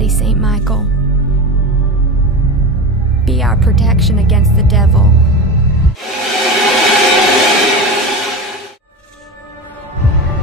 Almighty Saint Michael, be our protection against the devil.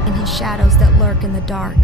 And his shadows that lurk in the dark.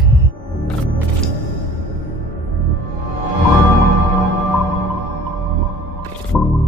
you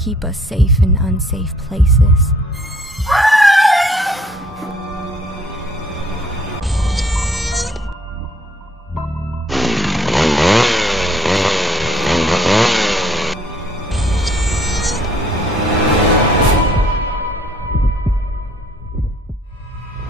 Keep us safe in unsafe places.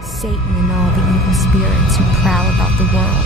Satan and all the evil spirits who prowl about the world.